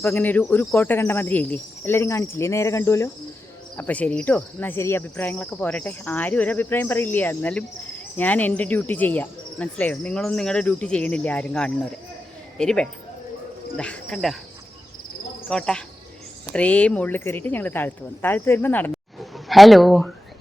അപ്പോൾ അങ്ങനെ ഒരു ഒരു കോട്ട കണ്ട മാതിരിയല്ലേ എല്ലാവരും കാണിച്ചില്ലേ? നേരെ കണ്ടുവല്ലോ? അപ്പോൾ ശരി കേട്ടോ എന്നാൽ ശരി അഭിപ്രായങ്ങളൊക്കെ പോരട്ടെ. ആരും ഒരു അഭിപ്രായം പറയില്ല. എന്നാലും ഞാൻ എന്റെ ഡ്യൂട്ടി ചെയ്യാം. മനസ്സിലായോ? നിങ്ങളൊന്നും നിങ്ങളുടെ ഡ്യൂട്ടി ചെയ്യണില്ല ആരും കാണുന്നവരെ. വെരി ഇതാ കണ്ടോ? കോട്ട. അത്രയും മുകളിൽ കയറിയിട്ട് ഞങ്ങൾ താഴ്ത്ത് വന്നു. താഴ്ത്ത് വരുമ്പോൾ നടന്നു. ഹലോ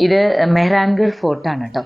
ഇത് മെഹ്റാൻഗർ ഫോർട്ടാണ് കേട്ടോ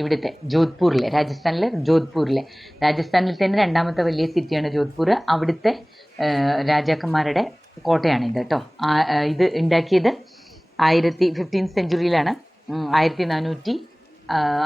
ഇവിടുത്തെ ജോധ്പൂരിലെ രാജസ്ഥാനിലെ ജോധ്പൂരിലെ. രാജസ്ഥാനിൽ തന്നെ രണ്ടാമത്തെ വലിയ സിറ്റിയാണ് ജോധ്പൂർ. അവിടുത്തെ രാജാക്കന്മാരുടെ കോട്ടയാണ് ഇത് കേട്ടോ ഇത് ഉണ്ടാക്കിയത് ആയിരത്തി ഫിഫ്റ്റീൻ സെഞ്ചുറിയിലാണ് ആയിരത്തി നാനൂറ്റി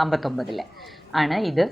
അമ്പത്തൊമ്പതിൽ ആണ് ഇത്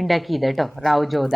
ഉണ്ടാക്കിയത് കേട്ടോ റാവു ജോധ.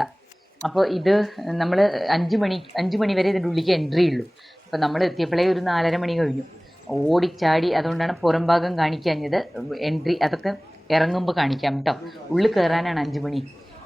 അപ്പോൾ ഇത് നമ്മൾ അഞ്ച് മണി അഞ്ച് മണി വരെ ഇതിന്റെ ഉള്ളിലേക്ക് എൻട്രി ഉള്ളൂ. അപ്പോൾ നമ്മൾ എത്തിയപ്പോഴേ ഒരു നാലര മണി കഴിഞ്ഞു. ഓടിച്ചാടി അതുകൊണ്ടാണ് പുറം ഭാഗം കാണിക്കാഞ്ഞത്. എൻട്രി അതൊക്കെ ഇറങ്ങുമ്പോൾ കാണിക്കാം കേട്ടോ ഉള്ളിൽ കയറാനാണ് അഞ്ച് മണി.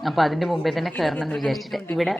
അപ്പോൾ അതിന്റെ മുമ്പേ തന്നെ കയറണം എന്ന് വിചാരിച്ചിട്ട് ഇവിടെ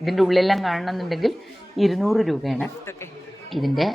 ഇതിന്റെ ഉള്ളിലെല്ലാം കാണണമെന്നുണ്ടെങ്കിൽ ഇരുന്നൂറ് രൂപയാണ് ഇതിന്റെ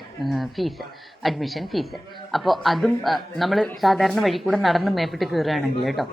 ഫീസ് അഡ്മിഷൻ ഫീസ് അപ്പോൾ അതും നമ്മൾ സാധാരണ വഴി കൂടെ നടന്ന് മേപ്പിട്ട് കയറുകയാണെങ്കിൽ കേട്ടോ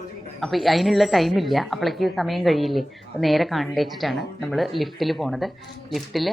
അപ്പോൾ അതിനുള്ള ടൈമില്ല അപ്പോഴേക്ക് സമയം കഴിയില്ലേ? അപ്പോൾ നേരെ കണ്ടേച്ചിട്ടാണ് നമ്മൾ ലിഫ്റ്റിൽ പോണത്. ലിഫ്റ്റിൽ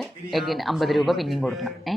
അമ്പത് രൂപ പിന്നെയും കൊടുക്കണം. ഏ?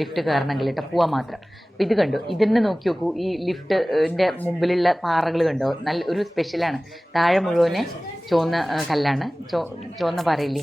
ലിഫ്റ്റ് കയറണമെങ്കിൽ കേട്ടോ പോവാൻ മാത്രം. അപ്പം ഇത് കണ്ടു? ഇതിനെ നോക്കി നോക്കൂ. ഈ ലിഫ്റ്റിന്റെ മുമ്പിലുള്ള പാറകൾ കണ്ടോ? നല്ല ഒരു സ്പെഷ്യലാണ് താഴെ മുഴുവനെ ചുവന്ന കല്ലാണ്. ചോ ചുവന്ന പാറയില്ലേ?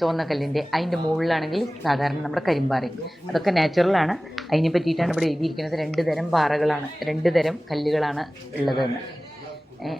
ചുവന്ന കല്ലിന്റെ അതിന്റെ മുകളിലാണെങ്കിൽ സാധാരണ നമ്മുടെ കരിമ്പാറയും അതൊക്കെ നാച്ചുറലാണ് അതിനെ പറ്റിയിട്ടാണ് ഇവിടെ എഴുതിയിരിക്കുന്നത്. രണ്ട് തരം പാറകളാണ്. രണ്ട് തരം കല്ലുകളാണ് ഉള്ളതെന്ന്.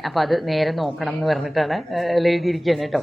അപ്പോൾ അത് നേരെ നോക്കണം എന്ന് പറഞ്ഞിട്ടാണ് എഴുതിയിരിക്കുകയാണ് കേട്ടോ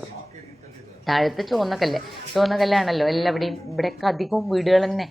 താഴത്തെ ചുവന്ന കല്ല്. ചുവന്ന കല്ലാണല്ലോ. എല്ലാവിടെയും ഇവിടെയൊക്കെ അധികവും വീടുകൾ തന്നെ.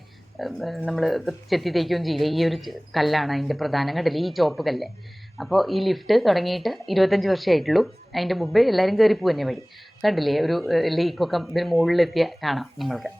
നമ്മൾ ചെത്തി തേക്കുകയും ചെയ്യില്ല? ഈ ഒരു കല്ലാണ് അതിന്റെ പ്രധാനം. കണ്ടില്ലേ? ഈ ചോപ്പ് കല്ല്. അപ്പോൾ ഈ ലിഫ്റ്റ് തുടങ്ങിയിട്ട് ഇരുപത്തഞ്ച് വർഷമായിട്ടുള്ളൂ. അതിന്റെ മുമ്പേ എല്ലാവരും കയറി തന്നെ വഴി. കണ്ടില്ലേ? ഒരു ലീക്കൊക്കെ ഇതിന് മുകളിലെത്തിയ കാണാം നമ്മൾക്ക്.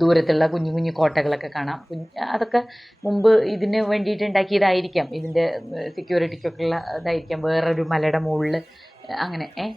ദൂരത്തുള്ള കുഞ്ഞു കുഞ്ഞു കോട്ടകളൊക്കെ കാണാം. അതൊക്കെ മുമ്പ് ഇതിന് വേണ്ടിയിട്ട് ഉണ്ടാക്കിയതായിരിക്കാം. ഇതിന്റെ സെക്യൂരിറ്റിക്കൊക്കെ ഉള്ള ഇതായിരിക്കാം. വേറൊരു മലയുടെ മുകളിൽ അങ്ങനെ ഏ.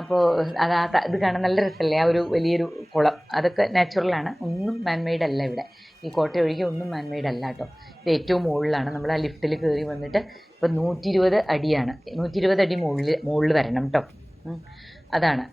അപ്പോൾ അത് ആ ഇത് കാണാൻ നല്ല രസമല്ലേ ആ ഒരു വലിയൊരു കുളം. അതൊക്കെ നാച്ചുറലാണ് ഒന്നും മാൻമെയ്ഡ് അല്ല ഇവിടെ. ഈ കോട്ട ഒഴികെ ഒന്നും മാൻമെയ്ഡ് അല്ല കേട്ടോ ഇത് ഏറ്റവും മുകളിലാണ്. നമ്മൾ ആ ലിഫ്റ്റിൽ കയറി വന്നിട്ട് ഇപ്പം നൂറ്റി ഇരുപത് അടിയാണ്. നൂറ്റി ഇരുപത് അടി മുകളിൽ മുകളിൽ വരണം കേട്ടോ അതാണ്.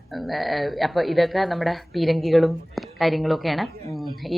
അപ്പോൾ ഇതൊക്കെ നമ്മുടെ പീരങ്കികളും കാര്യങ്ങളൊക്കെയാണ്.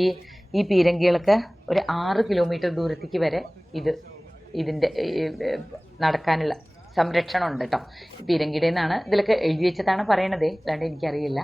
ഈ ഈ പീരങ്കികളൊക്കെ ഒരു ആറ് കിലോമീറ്റർ ദൂരത്തേക്ക് വരെ ഇത് ഇതിന്റെ നടക്കാനുള്ള സംരക്ഷണം ഉണ്ട് കേട്ടോ പീരങ്കിയുടെ നിന്നാണ് ഇതിലൊക്കെ എഴുതി വെച്ചതാണ് പറയണത്. അല്ലാണ്ട് എനിക്കറിയില്ല.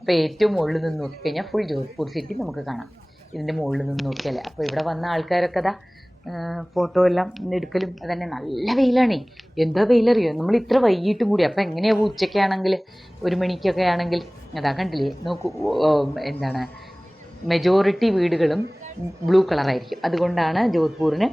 അപ്പോൾ ഏറ്റവും മുകളിൽ നിന്ന് നോക്കിക്കഴിഞ്ഞാൽ ഫുൾ ജോധ്പൂർ സിറ്റി നമുക്ക് കാണാം. ഇതിന്റെ മുകളിൽ നിന്ന് നോക്കിയാൽ അപ്പോൾ ഇവിടെ വന്ന ആൾക്കാരൊക്കെ അതാ ഫോട്ടോ എല്ലാം എടുക്കലും അതന്നെ നല്ല വെയിലാണേ. എന്താ വെയിലറിയോ? നമ്മൾ ഇത്ര വൈകിട്ടും കൂടി. അപ്പോൾ എങ്ങനെയാവും ഉച്ചയ്ക്കാണെങ്കിൽ ഒരു മണിക്കൊക്കെ ആണെങ്കിൽ? അതാ കണ്ടില്ലേ? നോക്കൂ എന്താണ്? മെജോറിറ്റി വീടുകളും ബ്ലൂ കളറായിരിക്കും അതുകൊണ്ടാണ് ജോധ്പൂരിന്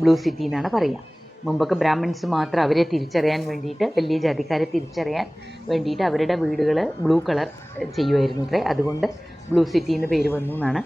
ബ്ലൂ സിറ്റി എന്നാണ് പറയുക മുമ്പൊക്കെ ബ്രാഹ്മിൺസ് മാത്രം അവരെ തിരിച്ചറിയാൻ വേണ്ടിയിട്ട് വലിയ ജാതിക്കാരെ തിരിച്ചറിയാൻ വേണ്ടിയിട്ട് അവരുടെ വീടുകൾ ബ്ലൂ കളർ ചെയ്യുമായിരുന്നു അത്രേ. അതുകൊണ്ട് ബ്ലൂ സിറ്റി എന്ന് പേര് വന്നു എന്നാണ്.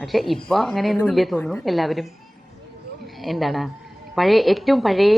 പക്ഷേ ഇപ്പോൾ അങ്ങനെയൊന്നും ഇല്ലേ തോന്നുന്നു. എല്ലാവരും എന്താണ് പഴയ ഏറ്റവും പഴയ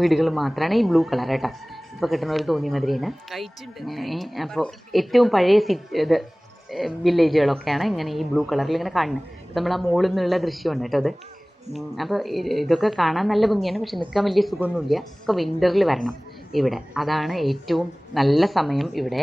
വീടുകൾ മാത്രമാണ് ഈ ബ്ലൂ കളർ കേട്ടോ. ഇപ്പോൾ കിട്ടുന്ന ഒരു തോന്നിയ മാതിരിയാണ്. അപ്പോൾ ഏറ്റവും പഴയ സി ഇത് വില്ലേജുകളൊക്കെയാണ് ഇങ്ങനെ ഈ ബ്ലൂ കളറിൽ ഇങ്ങനെ കാണുന്നത്. നമ്മൾ ആ മുകളിൽ നിന്നുള്ള ദൃശ്യമാണ് കേട്ടോ അത്. അപ്പോൾ ഇതൊക്കെ കാണാൻ നല്ല ഭംഗിയാണ് പക്ഷെ നിൽക്കാൻ വലിയ സുഖമൊന്നുമില്ല. ഒക്കെ വിന്ററിൽ വരണം ഇവിടെ. അതാണ് ഏറ്റവും നല്ല സമയം ഇവിടെ.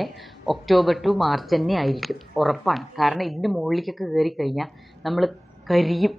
ഒക്ടോബർ ടു മാർച്ച് തന്നെ ആയിരിക്കും. ഉറപ്പാണ്. കാരണം ഇതിന്റെ മുകളിലേക്കൊക്കെ കയറി കഴിഞ്ഞാൽ നമ്മൾ കരിയും.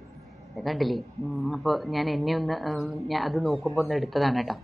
കണ്ടില്ലേ? അപ്പോൾ ഞാൻ എന്നെ ഒന്ന് ഞാൻ അത് നോക്കുമ്പോൾ ഒന്ന് എടുത്തതാണ് കേട്ടോ.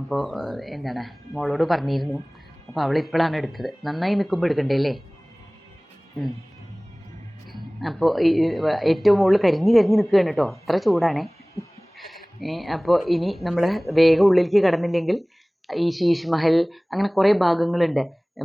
അപ്പോൾ എന്താണ്? മോളോട് പറഞ്ഞിരുന്നു. അപ്പോൾ അവൾ ഇപ്പോഴാണ് എടുത്തത്. നന്നായി നിൽക്കുമ്പോൾ എടുക്കണ്ടേ അല്ലേ. അപ്പോൾ ഏറ്റവും മുകളിൽ കരിഞ്ഞ് കരിഞ്ഞ് നിൽക്കുകയാണ് കേട്ടോ. അത്ര ചൂടാണേ. അപ്പോൾ ഇനി നമ്മൾ വേഗം ഉള്ളിലേക്ക് കടന്നില്ലെങ്കിൽ ഈ ശീഷ് മഹൽ അങ്ങനെ കുറേ ഭാഗങ്ങളുണ്ട്.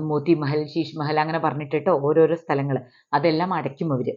മോത്തി മഹൽ ശീഷ് മഹൽ അങ്ങനെ പറഞ്ഞിട്ട് കേട്ടോ ഓരോരോ സ്ഥലങ്ങൾ അതെല്ലാം അടയ്ക്കും അവർ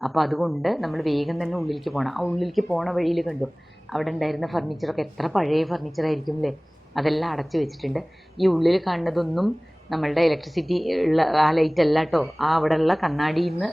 അപ്പോൾ അതുകൊണ്ട് നമ്മൾ വേഗം തന്നെ ഉള്ളിലേക്ക് പോകണം ആ ഉള്ളിലേക്ക് പോണ വഴിയിൽ കണ്ടു അവിടെ ഉണ്ടായിരുന്ന ഫർണിച്ചറൊക്കെ എത്ര പഴയ ഫർണിച്ചർ ആയിരിക്കും അല്ലേ അതെല്ലാം അടച്ചു വെച്ചിട്ടുണ്ട്. ഈ ഉള്ളിൽ കാണുന്നതൊന്നും നമ്മളുടെ ഇലക്ട്രിസിറ്റി ഉള്ള ആ ലൈറ്റ് അല്ല കേട്ടോ. ആ അവിടെയുള്ള കണ്ണാടിയിൽ നിന്ന്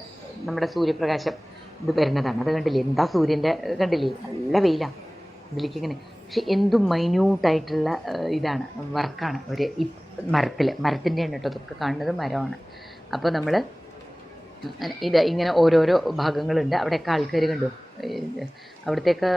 നമ്മുടെ സൂര്യപ്രകാശം ഇത് വരുന്നതാണ്. അത് കണ്ടില്ലേ? എന്താ സൂര്യന്റെ കണ്ടില്ലേ? നല്ല വെയിലാണ് ഇതിലേക്ക് ഇങ്ങനെ. പക്ഷെ എന്തും മൈന്യൂട്ടായിട്ടുള്ള ഇതാണ് വർക്കാണ് ഒരു മരത്തിൽ മരത്തിന്റെയാണ് കേട്ടോ ഇതൊക്കെ കാണുന്നത് മരമാണ്. അപ്പോൾ നമ്മൾ ഇത് ഇങ്ങനെ ഓരോരോ ഭാഗങ്ങളുണ്ട്. അവിടെയൊക്കെ ആൾക്കാർ കണ്ടു? അവിടത്തേക്ക്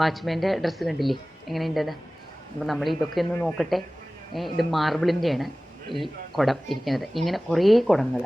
വാച്ച്മാന്റെ ഡ്രസ്സ് കണ്ടില്ലേ? എങ്ങനെയുണ്ടത് അപ്പോൾ നമ്മൾ ഇതൊക്കെ ഒന്ന് നോക്കട്ടെ. ഇത് മാർബിളിന്റെയാണ് ഈ കുടം ഇരിക്കുന്നത്. ഇങ്ങനെ കുറേ കുടങ്ങൾ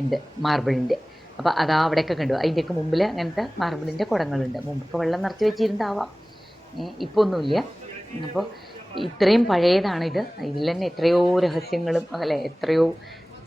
ഉണ്ട് മാർബിളിന്റെ. അപ്പോൾ അതാ അവിടെയൊക്കെ കണ്ടു. അതിന്റെയൊക്കെ മുമ്പിൽ അങ്ങനത്തെ മാർബിളിന്റെ കുടങ്ങളുണ്ട്. മുമ്പൊക്കെ വെള്ളം നിറച്ച് വെച്ചിരുന്നാവാം ഇപ്പോൾ ഒന്നുമില്ല. അപ്പോൾ ഇത്രയും പഴയതാണിത്. ഇത് ഇതിൽ തന്നെ എത്രയോ രഹസ്യങ്ങളും അല്ലെ എത്രയോ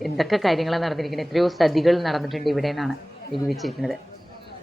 എന്തൊക്കെ കാര്യങ്ങളാണ് നടന്നിരിക്കുന്നത് എത്രയോ സതികൾ നടന്നിട്ടുണ്ട് ഇവിടെ നിന്നാണ് എഴുതി വെച്ചിരിക്കുന്നത്.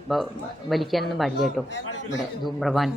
അപ്പോൾ വലിക്കാനൊന്നും പാടില്ല കേട്ടോ. ഇവിടെ ധൂമ്രപാൻ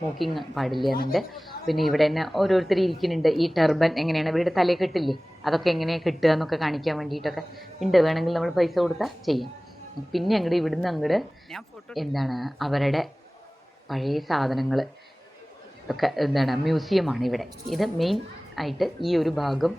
സ്മോക്കിംഗ് പാടില്ല എന്നുണ്ട് പിന്നെ ഇവിടെ തന്നെ ഓരോരുത്തർ ഇരിക്കുന്നുണ്ട്. ഈ ടർബൻ എങ്ങനെയാണ്? ഇവരുടെ തലയിൽ കെട്ടില്ലേ അതൊക്കെ എങ്ങനെയാണ് കെട്ടുക എന്നൊക്കെ കാണിക്കാൻ വേണ്ടിയിട്ടൊക്കെ ഉണ്ട്. വേണമെങ്കിൽ നമ്മൾ പൈസ കൊടുത്താൽ ചെയ്യാം. പിന്നെ അങ്ങോട്ട് ഇവിടുന്ന് അങ്ങോട്ട് എന്താണ്? അവരുടെ പഴയ സാധനങ്ങൾ ഒക്കെ എന്താണ്? മ്യൂസിയമാണ് ഇവിടെ. ഇത് മെയിൻ ആയിട്ട് ഈ ഒരു ഭാഗം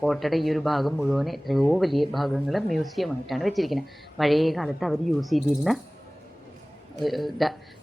കോട്ടയുടെ ഈ ഒരു ഭാഗം മുഴുവൻ എത്രയോ വലിയ ഭാഗങ്ങൾ മ്യൂസിയമായിട്ടാണ് വെച്ചിരിക്കുന്നത്. പഴയ കാലത്ത് അവർ യൂസ് ചെയ്തിരുന്ന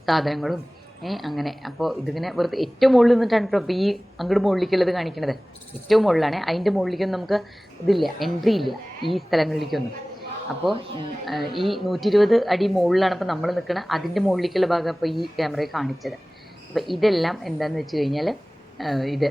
സാധനങ്ങളും അങ്ങനെ. അപ്പോൾ ഇതിങ്ങനെ വെറുതെ ഏറ്റവും മുകളിൽ നിന്നിട്ടാണ് കേട്ടോ ഇപ്പോൾ ഈ അങ്ങോട്ട് മുകളിലേക്കുള്ളത് കാണിക്കുന്നത് ഏറ്റവും മുകളിലാണ്. അതിന്റെ മുകളിലേക്കൊന്നും നമുക്ക് ഇതില്ല എൻട്രി ഇല്ല ഈ സ്ഥലങ്ങളിലേക്കൊന്നും. അപ്പോൾ ഈ നൂറ്റി ഇരുപത് അടി മുകളിലാണ് ഇപ്പോൾ നമ്മൾ നിൽക്കുന്നത് അതിന്റെ മുകളിലേക്കുള്ള ഭാഗം അപ്പോൾ ഈ ക്യാമറയിൽ കാണിച്ചത്. അപ്പോൾ ഇതെല്ലാം എന്താണെന്ന് വെച്ച് കഴിഞ്ഞാൽ ഇത്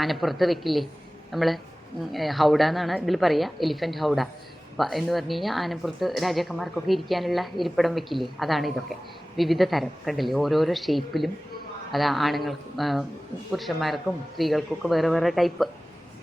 ആനപ്പുറത്ത് വെക്കില്ലേ നമ്മൾ ഹൗഡ എന്നാണ് ഇതിൽ പറയുക എലിഫന്റ് ഹൗഡ. എന്ന് പറഞ്ഞു കഴിഞ്ഞാൽ ആനപ്പുറത്ത് രാജാക്കന്മാർക്കൊക്കെ ഇരിക്കാനുള്ള ഇരിപ്പിടം വെക്കില്ലേ? അതാണ് ഇതൊക്കെ. വിവിധ തരം കണ്ടില്ലേ? ഓരോരോ ഷേപ്പിലും അത് ആണുങ്ങൾക്കും പുരുഷന്മാർക്കും സ്ത്രീകൾക്കൊക്കെ വേറെ വേറെ ടൈപ്പ്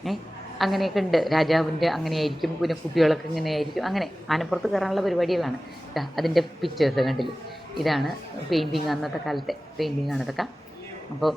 ഏ? അങ്ങനെയൊക്കെ ഉണ്ട്. രാജാവിന്റെ അങ്ങനെയായിരിക്കും പിന്നെ കുട്ടികളൊക്കെ ഇങ്ങനെയായിരിക്കും. അങ്ങനെ ആനപ്പുറത്ത് കയറാനുള്ള പരിപാടികളാണ്. അതിന്റെ പിക്ചേഴ്സ് കണ്ടില്ലേ? ഇതാണ് പെയിന്റിങ് അന്നത്തെ കാലത്തെ പെയിന്റിങ് ആണ് അപ്പോൾ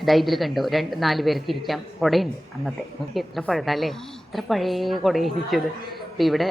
ഇതാ ഇതിൽ കണ്ടോ? രണ്ട് നാല് പേർക്ക് ഇരിക്കാം. കുടയുണ്ട് അന്നത്തെ. നോക്കി എത്ര പഴതല്ലേ എത്ര പഴയ കുടയായിരിക്കും അപ്പോൾ ഇവിടെ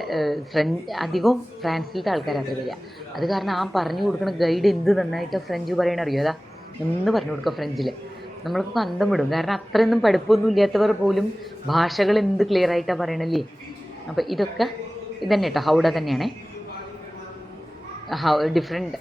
ഫ്രഞ്ച് അധികവും ഫ്രാൻസിലത്തെ ആൾക്കാരാണ് വരിക. അത് കാരണം ആ പറഞ്ഞു കൊടുക്കുന്ന ഗൈഡ് എന്ത് നന്നായിട്ട് ഫ്രഞ്ച് പറയണ അറിയോ അതാ ഒന്ന് പറഞ്ഞു കൊടുക്കുക ഫ്രഞ്ചിൽ നമ്മൾക്ക് അന്തം വിടും. കാരണം അത്രയൊന്നും പഠിപ്പൊന്നും ഇല്ലാത്തവർ പോലും ഭാഷകൾ എന്ത് ക്ലിയർ ആയിട്ടാണ് പറയണല്ലേ? അപ്പോൾ ഇതൊക്കെ ഇതന്നെ കേട്ടോ ഹൗഡ തന്നെയാണേ. ഹൗ ഡിഫറെന്റ്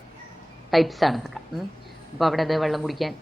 ടൈപ്സാണ് അതൊക്കെ അപ്പോൾ അവിടെ അത് വെള്ളം കുടിക്കാൻ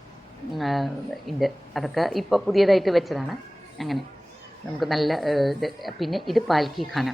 ഉണ്ട് അതൊക്കെ ഇപ്പോൾ പുതിയതായിട്ട് വെച്ചതാണ്. അങ്ങനെ. നമുക്ക് നല്ല ഇത് പിന്നെ ഇത് പാൽക്കി ഖാന.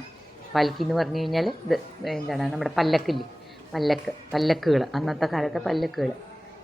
പാൽക്കി എന്ന് പറഞ്ഞു കഴിഞ്ഞാൽ ഇത് എന്താണ് നമ്മുടെ പല്ലക്കില്ലേ? പല്ലക്ക് പല്ലക്കുകൾ അന്നത്തെ കാലത്തെ പല്ലക്കുകൾ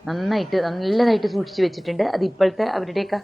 നന്നായിട്ട് നല്ലതായിട്ട് സൂക്ഷിച്ച് വെച്ചിട്ടുണ്ട്. അത് ഇപ്പോഴത്തെ അവരുടെയൊക്കെ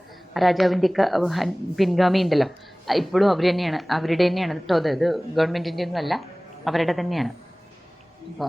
രാജാവിന്റെയൊക്കെ പിൻഗാമി ഉണ്ടല്ലോ ഇപ്പോഴും അവർ തന്നെയാണ്. അവരുടെ തന്നെയാണ് കേട്ടോ അത് ഇത് ഗവൺമെന്റിന്റെ ഒന്നുമല്ല അവരുടെ തന്നെയാണ്. അപ്പോൾ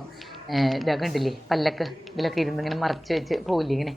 ഇതാ കണ്ടില്ലേ? പല്ലക്ക് ഇതിലൊക്കെ ഇരുന്ന് ഇങ്ങനെ മറച്ച് വെച്ച് പോവില്ലേ ഇങ്ങനെ?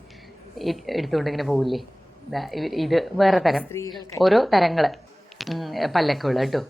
എടുത്തുകൊണ്ട് ഇങ്ങനെ പോവില്ലേ? ഇത് വേറെ തരം. ഓരോ തരങ്ങൾ പല്ലക്കുകൾ കേട്ടോ.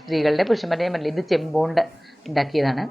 സ്ത്രീകളുടെ പുരുഷന്മാരുടെയും പറ്റില്ല ഇത് ചെമ്പോണ്ട് ഉണ്ടാക്കിയതാണ്.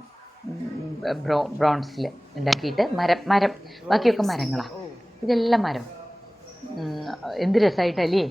ബ്രോ ബ്രോൺസിൽ ഉണ്ടാക്കിയിട്ട് മരം മരം. ബാക്കിയൊക്കെ മരങ്ങളാണ് ഇതെല്ലാം മരം. എന്ത് രസമായിട്ടല്ലേ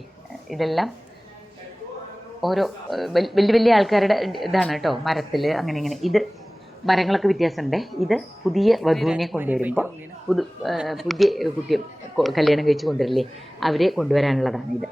ഇതെല്ലാം ഓരോ വലിയ വലിയ ആൾക്കാരുടെ ഇതാണ് കേട്ടോ മരത്തിൽ അങ്ങനെ ഇങ്ങനെ. ഇത് മരങ്ങളൊക്കെ വ്യത്യാസമുണ്ട്. ഇത് പുതിയ വധുവിനെ കൊണ്ടുവരുമ്പോൾ പുതു പുതിയ കുട്ടിയെ കല്യാണം കഴിച്ച് കൊണ്ടുവരില്ലേ അവരെ കൊണ്ടുവരാനുള്ളതാണ് ഇത്.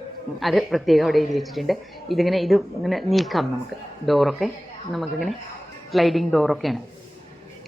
അത് പ്രത്യേകം അവിടെ എഴുതി വെച്ചിട്ടുണ്ട്. ഇതിങ്ങനെ ഇത് ഇങ്ങനെ നീക്കാം നമുക്ക്. ഡോറൊക്കെ നമുക്കിങ്ങനെ സ്ലൈഡിങ് ഡോറൊക്കെയാണ്.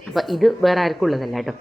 അപ്പോൾ ഇത് വേറെ ആർക്കും ഉള്ളതല്ല കേട്ടോ.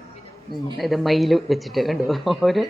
ഇത് മയിൽ വെച്ചിട്ട് കണ്ടോ? ഓരോ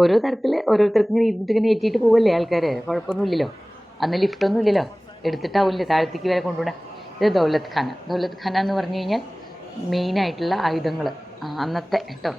ഓരോ തരത്തിൽ ഓരോരുത്തർക്കും ഇങ്ങനെ ഇരുന്നിട്ട് ഇങ്ങനെ ഏറ്റിയിട്ട് പോവല്ലേ ആൾക്കാർ കുഴപ്പമൊന്നുമില്ലല്ലോ. അന്ന് ലിഫ്റ്റൊന്നുമില്ലല്ലോ എടുത്തിട്ടാവില്ലേ താഴത്തേക്ക് വരെ കൊണ്ടുവിടാം ഇത് ദൗലത്ത് ഖാന ദൗലത്ത് ഖാന എന്ന് പറഞ്ഞു കഴിഞ്ഞാൽ മെയിനായിട്ടുള്ള ആയുധങ്ങൾ അന്നത്തെ കേട്ടോ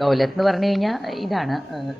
ദൗലത്ത് എന്ന് പറഞ്ഞു കഴിഞ്ഞാൽ ഇതാണ്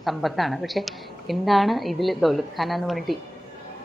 സമ്പത്താണ്. പക്ഷേ എന്താണ് ഇതിൽ ദൗലത്ത് ഖാന എന്ന് പറഞ്ഞിട്ട്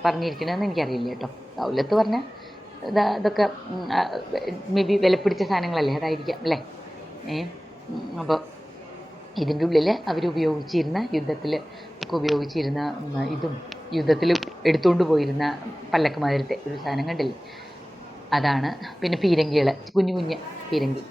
പറഞ്ഞിരിക്കണമെന്ന് എനിക്കറിയില്ല കേട്ടോ. ദൗലത്ത് പറഞ്ഞാൽ ഇതാ ഇതൊക്കെ മേ ബി വിലപ്പിടിച്ച സാധനങ്ങളല്ലേ അതായിരിക്കാം അല്ലേ? ഏ അപ്പോൾ ഇതിന്റെ ഉള്ളിൽ അവർ ഉപയോഗിച്ചിരുന്ന യുദ്ധത്തിൽ ഒക്കെ ഉപയോഗിച്ചിരുന്ന ഇതും യുദ്ധത്തിൽ എടുത്തുകൊണ്ട് പോയിരുന്ന പല്ലക്ക് മാതിരത്തെ ഒരു സാധനം കണ്ടില്ലേ? അതാണ്. പിന്നെ പീരങ്കികൾ കുഞ്ഞു കുഞ്ഞ് പീരങ്കി.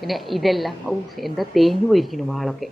പിന്നെ ഇതെല്ലാം ഓ എന്താ തേഞ്ഞു പോയിരിക്കുന്നു വാളൊക്കെ.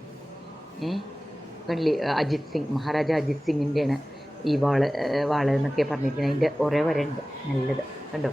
കണ്ടില്ലേ അജിത് സിംഗ് മഹാരാജ അജിത് സിംഗിന്റെയാണ് ഈ വാൾ വാൾ എന്നൊക്കെ പറഞ്ഞിരിക്കുന്നത്. അതിന്റെ ഒരേ വരണ്ട് നല്ലത്. കണ്ടോ?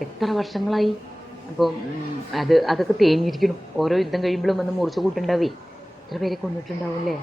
എത്ര വർഷങ്ങളായി? അപ്പം അത് അതൊക്കെ തേഞ്ഞിരിക്കുന്നു. ഓരോ യുദ്ധം കഴിയുമ്പോഴും വന്ന് മുറിച്ച് കൂട്ടുണ്ടാവേ എത്ര പേരെ കൊന്നിട്ടുണ്ടാവും അല്ലേ?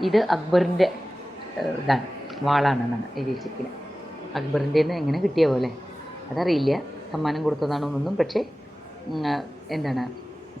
ഇത് അക്ബറിന്റെ ഇതാണ് വാളാണെന്നാണ് എഴുതി വെച്ചിരിക്കുന്നത് അക്ബറിന്റെ എങ്ങനെ കിട്ടിയ പോലെ അതറിയില്ല. സമ്മാനം കൊടുത്തതാണോ എന്നൊന്നും പക്ഷേ എന്താണ്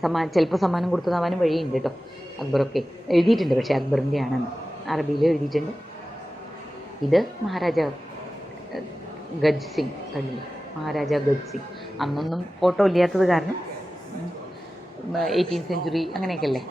സമ്മാനം ചിലപ്പോൾ സമ്മാനം കൊടുത്തതാവാനും വഴിയുണ്ട് കേട്ടോ. അക്ബറൊക്കെ എഴുതിയിട്ടുണ്ട് പക്ഷേ അക്ബറിന്റെ ആണെന്ന് അറബിയിൽ എഴുതിയിട്ടുണ്ട്. ഇത് മഹാരാജ ഗജ് സിംഗ് കണ്ടില്ലേ? മഹാരാജ ഗജ് സിംഗ്. അന്നൊന്നും ഫോട്ടോ ഇല്ലാത്തത് കാരണം എയ്റ്റീൻ സെഞ്ചുറി അങ്ങനെയൊക്കെ അല്ലേ?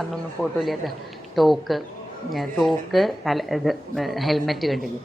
അന്നൊന്നും ഫോട്ടോ ഇല്ലാത്ത തോക്ക് തോക്ക് തല ഇത് ഹെൽമെറ്റ് കണ്ടില്ലേ?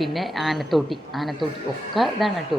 പിന്നെ ആനത്തോട്ടി ആനത്തോട്ടി ഒക്കെ ഇതാണ് കേട്ടോ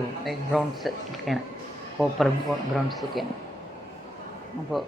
ഗ്രൗണ്ട്സ് ഒക്കെയാണ്. കോപ്പർ ഗ്രൗണ്ട്സ് ഒക്കെയാണ്. അപ്പോൾ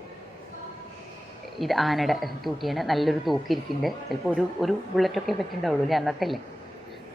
ഇത് ആനയുടെ തൂട്ടിയാണ്. നല്ലൊരു തൂക്കിരിക്കുന്നുണ്ട് ചിലപ്പോൾ ഒരു ഒരു ബുള്ളറ്റൊക്കെ പറ്റുണ്ടാവുള്ളൂ അല്ലേ അന്നത്തെ അല്ലേ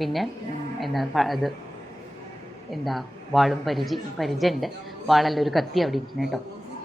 പിന്നെ എന്താ ഇത് എന്താ വാളും പരിചി പരിചയുണ്ട്. വാളല്ല ഒരു കത്തി അവിടെ ഇരിക്കുന്നത് കേട്ടോ.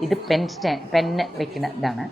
ഇത് പെൻ സ്റ്റാ പെന്ന് വെക്കുന്ന ഇതാണ്.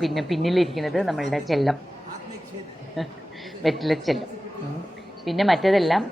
പിന്നെ പിന്നിലിരിക്കുന്നത് നമ്മളുടെ ചെല്ലം. വെറ്റില ചെല്ലം. പിന്നെ മറ്റേതെല്ലാം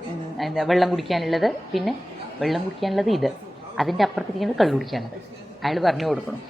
എന്താ വെള്ളം കുടിക്കാനുള്ളത് പിന്നെ വെള്ളം കുടിക്കാനുള്ളത് ഇത്. അതിന്റെ അപ്പുറത്തിരിക്കുന്നത് കള്ളു കുടിക്കാനുള്ളത്. അയാൾ പറഞ്ഞു കൊടുക്കണം.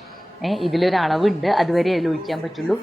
ഏഹ് ഇതിലൊരളവുണ്ട് അതുവരെ അതിൽ ഒഴിക്കാൻ പറ്റുള്ളൂ.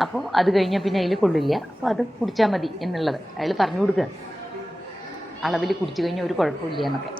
അപ്പോൾ അത് കഴിഞ്ഞാൽ പിന്നെ അതിൽ കൊള്ളില്ല. അപ്പോൾ അത് കുടിച്ചാൽ മതി എന്നുള്ളത്. അയാൾ പറഞ്ഞു കൊടുക്കുക. അളവിൽ കുടിച്ചു കഴിഞ്ഞാൽ ഒരു കുഴപ്പമില്ല എന്നൊക്കെ.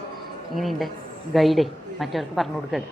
ഇങ്ങനെയുണ്ട്. ഗൈഡേ മറ്റവർക്ക് പറഞ്ഞു കൊടുക്കുക.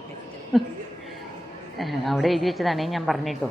അവിടെ എഴുതി വെച്ചതാണേ ഞാൻ പറഞ്ഞിട്ടോ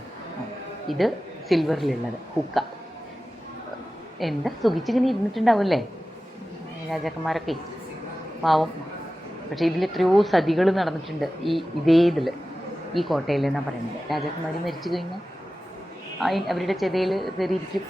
ഇത് സിൽവറിലുള്ളത് ഹുക്ക. എന്താ സുഖിച്ചിങ്ങനെ ഇരുന്നിട്ടുണ്ടാവില്ലേ രാജാക്കന്മാരൊക്കെ. പാവം. പക്ഷേ ഇതിൽ എത്രയോ സതികൾ നടന്നിട്ടുണ്ട് ഈ ഇതേ ഇതിൽ ഈ കോട്ടയിൽ എന്നാണ് പറയുന്നത്. രാജാക്കന്മാർ മരിച്ചു കഴിഞ്ഞാൽ അവരുടെ ചെതയിൽ കയറിയിരിക്കും.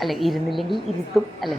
അല്ലെ ഇരുന്നില്ലെങ്കിൽ ഇരുത്തും അല്ലേ?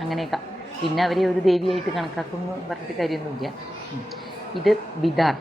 അങ്ങനെയൊക്കെ. പിന്നെ അവരെ ഒരു ദേവിയായിട്ട് കണക്കാക്കും എന്ന് പറഞ്ഞിട്ട് കാര്യമൊന്നുമില്ല. ഇത് ബിദാർ.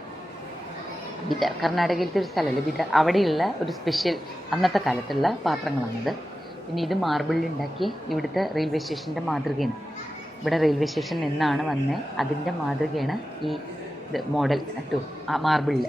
ബിദാർ. കർണാടകയിലത്തെ ഒരു സ്ഥലമല്ലേ? ബിദാർ. അവിടെയുള്ള ഒരു സ്പെഷ്യൽ അന്നത്തെ കാലത്തുള്ള പാത്രങ്ങളാണിത്. പിന്നെ ഇത് മാർബിളിൽ ഉണ്ടാക്കിയ ഇവിടുത്തെ റെയിൽവേ സ്റ്റേഷന്റെ മാതൃകയാണ്. ഇവിടെ റെയിൽവേ സ്റ്റേഷൻ എന്നാണ് വന്നത് അതിന്റെ മാതൃകയാണ് ഈ ഇത് മോഡൽ ടു ആ മാർബിളിൽ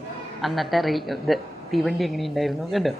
അന്നത്തെ റെയിൽ ഇത് തീവണ്ടി എങ്ങനെയുണ്ടായിരുന്നു കണ്ടോ?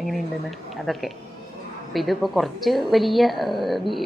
എങ്ങനെയുണ്ടെന്ന്? അതൊക്കെ. അപ്പോൾ ഇതിപ്പോൾ കുറച്ച് വലിയ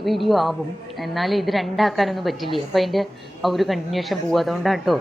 വീഡിയോ ആവും. എന്നാലും ഇത് രണ്ടാക്കാനൊന്നും പറ്റില്ല? അപ്പോൾ അതിന്റെ ആ ഒരു കണ്ടിന്യൂഷൻ പോകും കേട്ടോ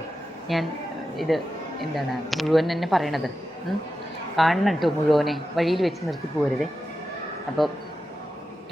ഞാൻ ഇത് എന്താണ് മുഴുവൻ തന്നെ പറയണത്. കാണണം കേട്ടോ മുഴുവനെ. വഴിയിൽ വെച്ച് നിർത്തി പോരുതേ അപ്പോൾ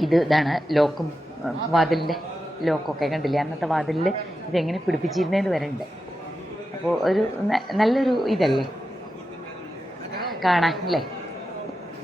ഇത് ഇതാണ് ലോക്കും വാതിലിന്റെ ലോക്കൊക്കെ കണ്ടില്ലേ? അന്നത്തെ വാതിലിൽ ഇതെങ്ങനെ പിടിപ്പിച്ചിരുന്നതെന്ന് ഉണ്ട് അപ്പോൾ ഒരു നല്ലൊരു ഇതല്ലേ? കാണാൻ അല്ലേ?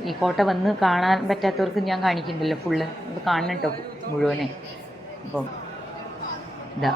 ഈ കോട്ട വന്ന് കാണാൻ പറ്റാത്തവർക്ക് ഞാൻ കാണിക്കുന്നുണ്ടല്ലോ ഫുള്ള് അത് കാണണം കേട്ടോ മുഴുവനെ. അപ്പം ഇതാ.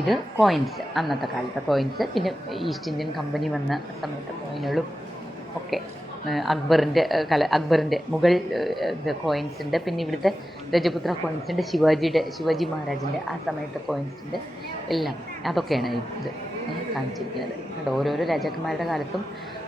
ഇത് കോയിൻസ് അന്നത്തെ കാലത്തെ കോയിൻസ് പിന്നെ ഈസ്റ്റ് ഇന്ത്യൻ കമ്പനി വന്ന സമയത്തെ കോയിനുകളും ഒക്കെ. അക്ബറിന്റെ കല അക്ബറിന്റെ മുഗൾ കോയിൻസിന്റെ പിന്നെ ഇവിടുത്തെ രജപുത്ര കോയിൻസിന്റെ ശിവാജിയുടെ ശിവാജി മഹാരാജിന്റെ ആ സമയത്തെ കോയിൻസിന്റെ എല്ലാം അതൊക്കെയാണ് ഇത് കാണിച്ചിരിക്കുന്നത്. കണ്ടോ ഓരോരോ രാജാക്കന്മാരുടെ കാലത്തും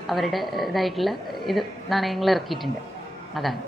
അവരുടെ ഇതായിട്ടുള്ള ഇത് നാണയങ്ങൾ ഇറക്കിയിട്ടുണ്ട്. അതാണ്.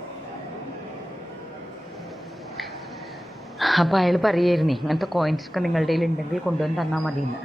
അപ്പോൾ അയാൾ പറയായിരുന്നേ കോയിൻസ് ഒക്കെ നിങ്ങളുടെ കയ്യിൽ ഉണ്ടെങ്കിൽ കൊണ്ടുവന്ന് തന്നാൽ മതി എന്ന്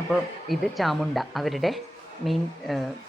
അപ്പോൾ ഇത് ചാമുണ്ട അവരുടെ മെയിൻ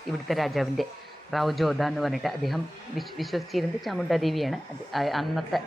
ഇവിടുത്തെ രാജാവിന്റെ റാവു ജോധ എന്ന് പറഞ്ഞിട്ട് അദ്ദേഹം വിശ് വിശ്വസിച്ചിരുന്നത് ചാമുണ്ട ദേവിയാണ് അത് അന്നത്തെ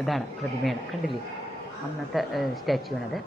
ഇതാണ് പ്രതിമയാണ്. കണ്ടില്ലേ? അന്നത്തെ സ്റ്റാച്ചുവാണത്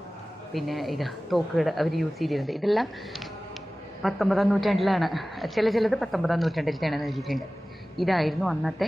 പിന്നെ ഇത് തോക്കുകൾ അവർ യൂസ് ചെയ്തിരുന്നത്. ഇതെല്ലാം പത്തൊമ്പതാം നൂറ്റാണ്ടിലാണ്. ചില ചിലത് പത്തൊമ്പതാം നൂറ്റാണ്ടിലത്തെയാണെന്ന് എഴുതിയിട്ടുണ്ട്. ഇതായിരുന്നു അന്നത്തെ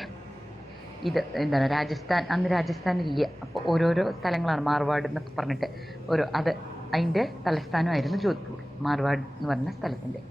ഇത് എന്താണ് രാജസ്ഥാൻ അന്ന് രാജസ്ഥാൻ ഇല്ല. അപ്പോൾ ഓരോരോ സ്ഥലങ്ങളാണ് മാർവാഡ് എന്നൊക്കെ പറഞ്ഞിട്ട് ഓരോ അത് അതിന്റെ തലസ്ഥാനമായിരുന്നു ജോധ്പൂർ മാർവാഡ് എന്ന് പറഞ്ഞ സ്ഥലത്തിന്റെ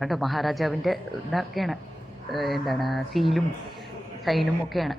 കേട്ടോ മഹാരാജാവിന്റെ ഇതൊക്കെയാണ്. എന്താണ് സീലും സൈനും ഒക്കെയാണ്.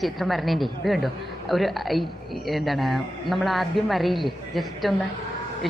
ചിത്രം വരണേന്റെ ഇത് കണ്ടോ? ഒരു എന്താണ് നമ്മൾ ആദ്യം വരയില്ലേ? ജസ്റ്റ് ഒന്ന്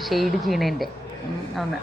ഷെയ്ഡ് ചെയ്യണേന്റെ ഒന്ന്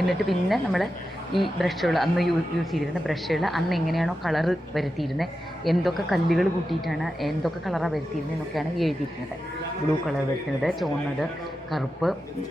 എന്നിട്ട് പിന്നെ നമ്മൾ ഈ ബ്രഷുകൾ അന്ന് യൂസ് ചെയ്തിരുന്ന ബ്രഷുകൾ അന്ന് എങ്ങനെയാണോ കളറ് വരുത്തിയിരുന്നത് എന്തൊക്കെ കല്ലുകൾ കൂട്ടിയിട്ടാണ് എന്തൊക്കെ കളറാണ് വരുത്തിയിരുന്നത് എന്നൊക്കെയാണ് എഴുതിയിരുന്നത്. ബ്ലൂ കളർ വരുത്തുന്നത് ചുവന്നത് കറുപ്പ്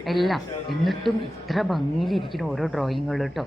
എല്ലാം. എന്നിട്ടും ഇത്ര ഭംഗിയിലിരിക്കുന്ന ഓരോ ഡ്രോയിങ്ങുകൾ കേട്ടോ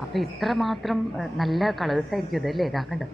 അപ്പോൾ ഇത്ര മാത്രം നല്ല കളേഴ്സ് ആയിരിക്കും ഇതല്ലേ ഇതാക്കണ്ട?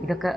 ഇതൊക്കെ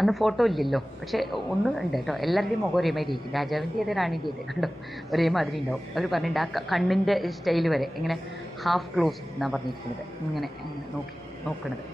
അന്ന് ഫോട്ടോ ഇല്ലല്ലോ. പക്ഷേ ഒന്ന് ഉണ്ട് കേട്ടോ. എല്ലാവരുടെയും മുഖം ഒരേമാതിരി ഇരിക്കും. രാജാവിന്റെ ഏത് റാണിന്റെ ഏത് കണ്ടോ? ഒരേമാതിരി ഉണ്ടാവും. അവർ പറഞ്ഞിട്ടുണ്ട് ആ കണ്ണിന്റെ സ്റ്റൈൽ വരെ. ഇങ്ങനെ ഹാഫ് ക്ലോസ് എന്നാണ് പറഞ്ഞിരിക്കുന്നത്. ഇങ്ങനെ നോക്കി നോക്കണത്.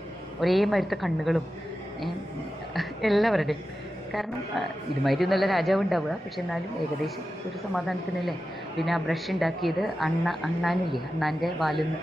ഒരേമാതിരത്തെ കണ്ണുകളും എല്ലാവരുടെയും. കാരണം ഇതുമാതിരി നല്ല രാജാവ് ഉണ്ടാവുക. പക്ഷെ എന്നാലും ഏകദേശം ഒരു സമാധാനത്തിനല്ലേ? പിന്നെ ആ ബ്രഷ് ഉണ്ടാക്കിയത് അണ്ണ അണ്ണാനില്ലേ? അണ്ണാന്റെ വാലുന്ന്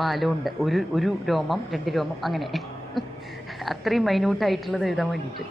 വാലുണ്ട് ഒരു ഒരു രോമം രണ്ട് രോമം അങ്ങനെ. അത്രയും മൈന്യൂട്ടായിട്ടുള്ളത് എഴുതാൻ വേണ്ടിയിട്ട്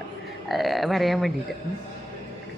വരയാൻ വേണ്ടിയിട്ട്.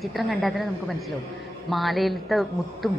ചിത്രം കണ്ടാൽ തന്നെ നമുക്ക് മനസ്സിലാവും. മാലയിലത്തെ മുത്തും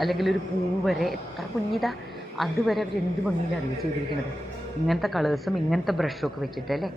അല്ലെങ്കിൽ ഒരു പൂ വരെ എത്ര കുഞ്ഞിതാ. അതുവരെ അവർ എന്ത് ഭംഗിയിലാണ് അറിയോ ചെയ്തിരിക്കുന്നത്. ഇങ്ങനത്തെ കളേഴ്സും ഇങ്ങനത്തെ ബ്രഷും ഒക്കെ വെച്ചിട്ട് അല്ലേ?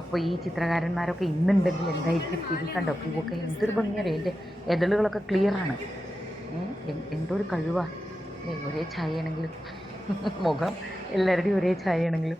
അപ്പോൾ ഈ ചിത്രകാരന്മാരൊക്കെ ഇന്നുണ്ടെങ്കിൽ എന്തായിരിക്കും ഇതിൽ കണ്ടോ? പൂവൊക്കെ എന്തൊരു ഭംഗിയറിയാം എന്റെ എതളുകളൊക്കെ ക്ലിയറാണ് എന്തോ ഒരു കഴിവാണ് ഒരേ ചായയാണെങ്കിലും മുഖം എല്ലാവരുടെയും ഒരേ ചായയാണെങ്കിലും.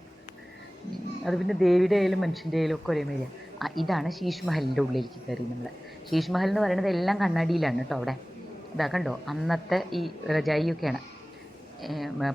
അത് പിന്നെ ദേവിയുടെ ആയാലും മനുഷ്യന്റെ ആയാലും ഒക്കെ ഒരേ മാതിരിയാണ് ഇതാണ് ശീഷ് മഹലിന്റെ ഉള്ളിലേക്ക് കയറി നമ്മൾ ശീഷ് മഹൽ എന്ന് പറയുന്നത് എല്ലാം കണ്ണാടിയിലാണ് കേട്ടോ അവിടെ. ഇതാ കണ്ടോ? അന്നത്തെ ഈ റജായിയൊക്കെയാണ്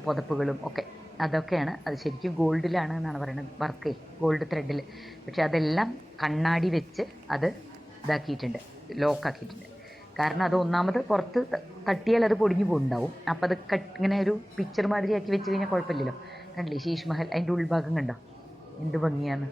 പുതപ്പുകളും ഒക്കെ. അതൊക്കെയാണ്. അത് ശരിക്കും ഗോൾഡിലാണ് എന്നാണ് പറയുന്നത്. വർക്ക് ഗോൾഡ് ത്രെഡിൽ പക്ഷെ അതെല്ലാം കണ്ണാടി വെച്ച് അത് ഇതാക്കിയിട്ടുണ്ട്. ലോക്കാക്കിയിട്ടുണ്ട്. കാരണം അത് ഒന്നാമത് പുറത്ത് തട്ടിയാൽ അത് പൊടിഞ്ഞു പോകുന്നുണ്ടാവും അപ്പോൾ അത് കട്ട് ഇങ്ങനെ ഒരു പിക്ചർ മാതിരി ആക്കി വെച്ച് കഴിഞ്ഞാൽ കുഴപ്പമില്ലല്ലോ. കണ്ടില്ലേ? ശീഷ് മഹൽ അതിന്റെ ഉൾഭാഗം കണ്ടോ? എന്ത് ഭംഗിയാണ്?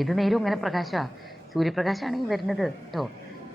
ഏത് നേരവും ഇങ്ങനെ പ്രകാശമാണ് സൂര്യപ്രകാശമാണെങ്കിൽ വരുന്നത് കേട്ടോ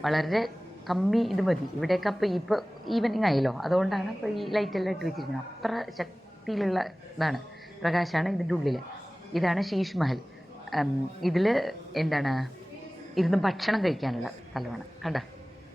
വളരെ കമ്മി ഇത് മതി. ഇവിടെയൊക്കെ അപ്പോൾ ഇപ്പോൾ ഈവനിങ് ആയല്ലോ. അതുകൊണ്ടാണ് ഇപ്പോൾ ഈ ലൈറ്റെല്ലാം ഇട്ട് വെച്ചിരിക്കുന്നത്. അത്ര ശക്തിയിലുള്ള ഇതാണ്. പ്രകാശമാണ് ഇതിന്റെ ഉള്ളിൽ ഇതാണ് ശീഷ് മഹൽ. ഇതിൽ എന്താണ്? ഇരുന്ന് ഭക്ഷണം കഴിക്കാനുള്ള സ്ഥലമാണ്. കണ്ട?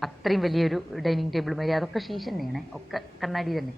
അത്രയും വലിയൊരു ഡൈനിങ് ടേബിൾ മാതിരി. അതൊക്കെ ശീഷ് തന്നെയാണ്. ഒക്കെ കണ്ണാടി തന്നെ.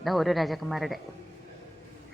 ഇതാ ഓരോ രാജാക്കന്മാരുടെ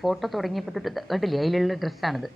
ഫോട്ടോ തുടങ്ങിയപ്പോൾ തൊട്ട് കേട്ടില്ലേ അതിലുള്ള ഡ്രസ്സാണിത്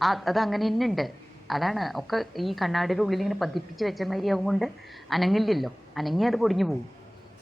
ആ അത് അങ്ങനെ തന്നെ ഉണ്ട്. അതാണ് ഒക്കെ ഈ കണ്ണാടിയുടെ ഉള്ളിൽ ഇങ്ങനെ പതിപ്പിച്ച് വെച്ച മാതിരി ആവുകൊണ്ട് അനങ്ങില്ലല്ലോ. അനങ്ങി അത് പൊടിഞ്ഞു പോകും.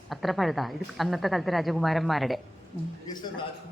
അത്ര പഴുതാ. ഇത് അന്നത്തെ കാലത്തെ രാജകുമാരന്മാരുടെ.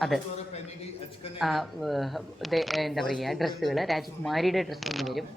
അതെ. എന്താ പറയുക ഡ്രസ്സുകൾ രാജകുമാരിയുടെ ഡ്രസ്സ് ഒന്ന് വരും.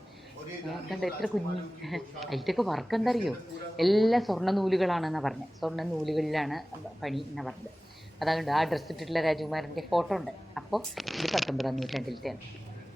കണ്ട? എത്ര കുഞ്ഞു. അതിന്റെയൊക്കെ വർക്ക് എന്താ അറിയോ? എല്ലാം സ്വർണ നൂലുകളാണെന്നാണ് പറഞ്ഞത് സ്വർണ നൂലുകളിലാണ് പണി എന്നാണ് പറഞ്ഞത്. അതുകൊണ്ട് ആ ഡ്രസ്സ് ഇട്ടിട്ടുള്ള രാജകുമാരന്റെ ഫോട്ടോ ഉണ്ട്. അപ്പോൾ ഇത് പത്തൊമ്പതാം നൂറ്റാണ്ടിലത്തെയാണ്.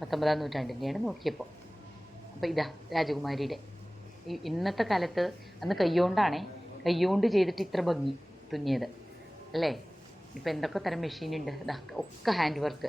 പത്തൊമ്പതാം നൂറ്റാണ്ടിന്റെയാണ് നോക്കിയപ്പോൾ അപ്പോൾ ഇതാ രാജകുമാരിയുടെ. ഇന്നത്തെ കാലത്ത് അന്ന് കയ്യോണ്ടാണേ കയ്യോണ്ട് ചെയ്തിട്ട് ഇത്ര ഭംഗി തുന്നിയത്. അല്ലേ? ഇപ്പം എന്തൊക്കെ തരം മെഷീൻ ഉണ്ട്? ഇതാ ഒക്കെ ഹാൻഡ് വർക്ക്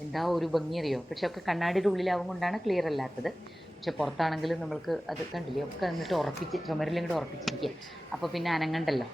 എന്താ ഒരു ഭംഗി അറിയോ? പക്ഷെ ഒക്കെ കണ്ണാടിയുടെ ഉള്ളിലാവും കൊണ്ടാണ് ക്ലിയർ അല്ലാത്തത്. പക്ഷെ പുറത്താണെങ്കിലും നമ്മൾക്ക് അത് കണ്ടില്ലേ? ഒക്കെ എന്നിട്ട് ഉറപ്പിച്ച് ചുമരിലും കൂടെ ഉറപ്പിച്ചിരിക്കുക. അപ്പോൾ പിന്നെ അനങ്ങണ്ടല്ലോ.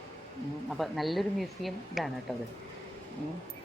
അപ്പോൾ നല്ലൊരു മ്യൂസിയം ഇതാണ് കേട്ടോ അത്.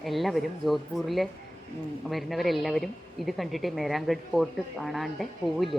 എല്ലാവരും ജോധ്പൂരിലെ ഉം, വരുന്നവരെല്ലാവരും ഇത് കണ്ടിട്ട് മേരാങ്കഡ് ഫോർട്ട് കാണാണ്ട് പോവില്ല.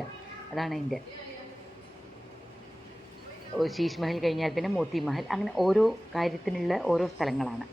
അതാണ് അതിന്റെ ശീഷ് മഹൽ കഴിഞ്ഞാൽ പിന്നെ മോത്തി മഹൽ അങ്ങനെ ഓരോ കാര്യത്തിനുള്ള ഓരോ സ്ഥലങ്ങളാണ്.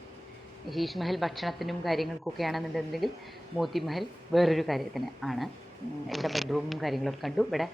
ശീഷ് മഹൽ ഭക്ഷണത്തിനും കാര്യങ്ങൾക്കൊക്കെ ആണെന്നുണ്ടെങ്കിൽ മോത്തി മഹൽ വേറൊരു കാര്യത്തിന് ആണ്. ഇവിടെ ബെഡ്റൂമും കാര്യങ്ങളൊക്കെ കണ്ടു. ഇവിടെ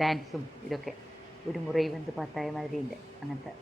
ഡാൻസും ഇതൊക്കെ. ഒരു മുറൈ വന്ന് പത്തായ മാതിരി ഉണ്ട് അങ്ങനത്തെ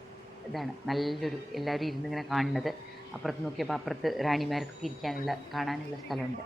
ഇതാണ് നല്ലൊരു എല്ലാവരും ഇരുന്ന് ഇങ്ങനെ കാണുന്നത്. അപ്പുറത്ത് നോക്കിയപ്പോൾ അപ്പുറത്ത് റാണിമാർക്കൊക്കെ ഇരിക്കാനുള്ള കാണാനുള്ള സ്ഥലമുണ്ട്.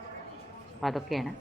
അപ്പോൾ അതൊക്കെയാണ്.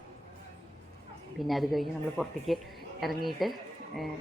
പിന്നെ അത് കഴിഞ്ഞ് നമ്മൾ പുറത്തേക്ക് ഇറങ്ങിയിട്ട്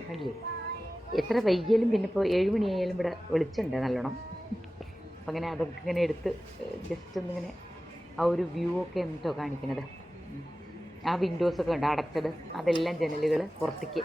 കണ്ടില്ലേ? എത്ര വൈകിയാലും പിന്നെ ഇപ്പോൾ ഏഴ് മണിയായാലും ഇവിടെ വെളിച്ചമുണ്ട് നല്ലോണം. അപ്പം അങ്ങനെ അതൊക്കെ ഇങ്ങനെ എടുത്ത് ജസ്റ്റ് ഒന്നിങ്ങനെ ആ ഒരു വ്യൂ ഒക്കെ എന്തോ കാണിക്കണത്. ആ വിൻഡോസൊക്കെ ഉണ്ട് അടച്ചത്. അതെല്ലാം ജനലുകൾ പുറത്തേക്ക്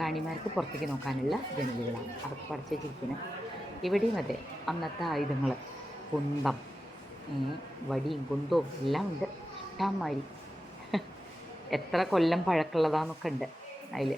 റാണിമാർക്ക് പുറത്തേക്ക് നോക്കാനുള്ള ജനലുകളാണ്. അവർക്ക് പടച്ചു വെച്ചിരിക്കുന്നത് ഇവിടെയും അതെ അന്നത്തെ ആയുധങ്ങൾ കുന്തം വടിയും കുന്തവും എല്ലാം ഉണ്ട്. ഇഷ്ടമാതിരി. എത്ര കൊല്ലം പഴക്കമുള്ളതാന്നൊക്കെ ഉണ്ട് അതിൽ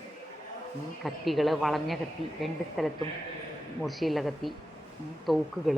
കത്തികൾ വളഞ്ഞ കത്തി രണ്ട് സ്ഥലത്തും മുർശിയുള്ള കത്തി തോക്കുകൾ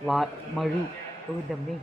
വാ മഴു ഊതമ്മേ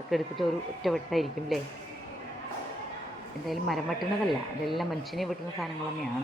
ഒക്കെ എടുത്തിട്ട് ഒരു ഒറ്റവെട്ടായിരിക്കും അല്ലേ എന്തായാലും മരം വെട്ടുന്നതല്ല അതെല്ലാം മനുഷ്യനെ വെട്ടുന്ന സാധനങ്ങൾ തന്നെയാണ്.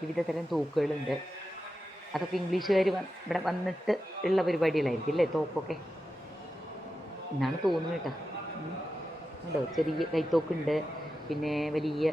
വിവിധ തരം തോക്കുകളുണ്ട്. അതൊക്കെ ഇംഗ്ലീഷുകാർ ഇവിടെ വന്നിട്ട് ഉള്ള പരിപാടികളായിരിക്കും അല്ലേ? തോക്കൊക്കെ. എന്നാണ് തോന്നുന്നത് കേട്ടോ. ഉണ്ടോ? ചെറിയ കൈത്തോക്കുണ്ട്. പിന്നെ വലിയ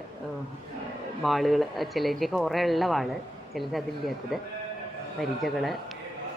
വാളുകൾ ചിലതിന്റെയൊക്കെ കുറേ ഉള്ള വാൾ. ചിലത് അതില്ലാത്തത്. പരിചകൾ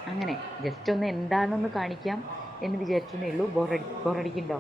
അങ്ങനെ ജസ്റ്റ് ഒന്ന് എന്താണെന്നൊന്ന് കാണിക്കാം എന്ന് വിചാരിച്ചേ ഉള്ളൂ. ബോറടി ബോറടിക്കുന്നുണ്ടോ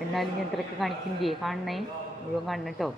എന്നാലും ഞാൻ ഇത്രയൊക്കെ കാണിക്കുന്നില്ലേ? കാണണേ മുഴുവൻ കാണണം കേട്ടോ.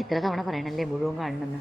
എത്ര തവണ പറയണല്ലേ മുഴുവൻ കാണണമെന്ന്?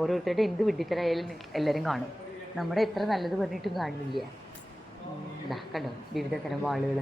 ഓരോരുത്തരുടെ എന്ത് വിഡ്ഢിത്തരായാലും എല്ലാവരും കാണും. നമ്മുടെ എത്ര നല്ലത് പറഞ്ഞിട്ടും കാണുന്നില്ല ഇതാ കണ്ടോ? വിവിധ തരം വാളുകൾ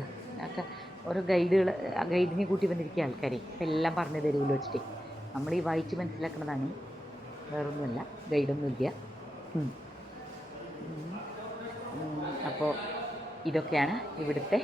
ഒക്കെ ഓരോ ഗൈഡുകൾ ഗൈഡിനെ കൂട്ടി വന്നിരിക്കുക ആൾക്കാരെ. എല്ലാം പറഞ്ഞു തരുമല്ലോ വെച്ചിട്ട്. നമ്മൾ ഈ വായിച്ച് മനസ്സിലാക്കുന്നതാണ് വേറൊന്നുമല്ല ഗൈഡൊന്നുമില്ല. അപ്പോൾ ഇതൊക്കെയാണ് ഇവിടുത്തെ.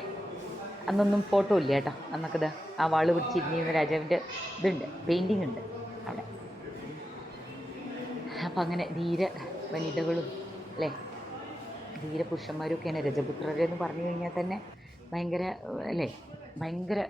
അന്നൊന്നും ഫോട്ടോ ഇല്ല കേട്ടോ. അന്നൊക്കെ ഇതാ ആ വാൾ പിടിച്ചിരുന്നിരുന്ന രാജാവിന്റെ ഇതുണ്ട് പെയിന്റിംഗ് ഉണ്ട്. അവിടെ. അപ്പം അങ്ങനെ ധീര വനിതകളും അല്ലേ? ധീര പുരുഷന്മാരൊക്കെയാണ് രജപുത്രരെന്ന് പറഞ്ഞു കഴിഞ്ഞാൽ തന്നെ ഭയങ്കര അല്ലേ? ഭയങ്കര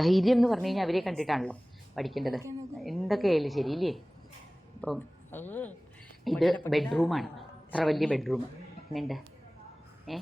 ധൈര്യം എന്ന് പറഞ്ഞു കഴിഞ്ഞാൽ അവരെ കണ്ടിട്ടാണല്ലോ പഠിക്കേണ്ടത്. എന്തൊക്കെയായാലും ശരി ഇല്ലേ? അപ്പം ഇത് ബെഡ്റൂമാണ്. അത്ര വലിയ ബെഡ്റൂം. എങ്ങനെയുണ്ട് ഏ?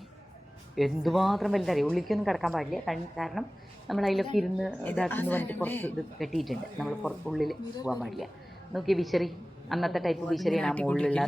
എന്തുമാത്രം വലുതറിയാം? ഉള്ളിലേക്കൊന്നും കിടക്കാൻ പാടില്ല. കാരണം നമ്മൾ അതിലൊക്കെ ഇരുന്ന് ഇതാക്കുന്നു പറഞ്ഞിട്ട് പുറത്ത് ഇത് കെട്ടിയിട്ടുണ്ട്. നമ്മൾ പുറത്ത് ഉള്ളിൽ പോകാൻ പാടില്ല. നോക്കിയ വിശറി. അന്നത്തെ ടൈപ്പ് വിശറിയാണ് ആ മുകളിലുള്ള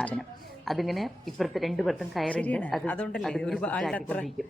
സാധനം. അതിങ്ങനെ ഇപ്പുറത്ത് രണ്ട് പേർത്തും കയറുണ്ട്. അത് ആക്കിക്കൊണ്ടിരിക്കും.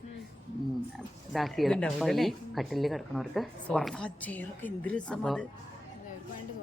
ദാസികൾ അപ്പോൾ ഈ കട്ടിലിൽ കിടക്കണവർക്ക് അപ്പോൾ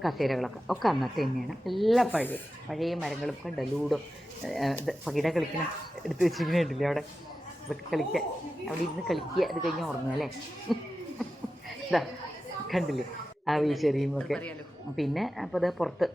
കസേരകളൊക്കെ. ഒക്കെ അന്നത്തെ തന്നെയാണ്. എല്ലാം പഴയ പഴയ മരങ്ങളും കണ്ടോ? ലൂഡോ ഇത് പകിട കളിക്കണം എടുത്ത് വെച്ചിരിക്കുന്നുണ്ടല്ലേ അവിടെ? ഇതൊക്കെ കളിക്കാൻ അവിടെ ഇരുന്ന് കളിക്കുക അത് കഴിഞ്ഞ് ഉറങ്ങുക അല്ലേ? കണ്ടില്ലേ? ആ വീശരിയും ഒക്കെ പിന്നെ അപ്പോൾ അത് പുറത്ത്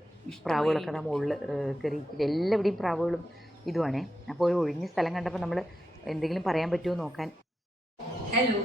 പ്രാവുകളൊക്കെ നമ്മൾ മുകളിൽ കയറി. എല്ലാവിടെയും പ്രാവുകളും ഇതുവാണേ. അപ്പോൾ ഒരു ഒഴിഞ്ഞ സ്ഥലം കണ്ടപ്പോൾ നമ്മൾ എന്തെങ്കിലും പറയാൻ പറ്റുമോ നോക്കാൻ. ഹലോ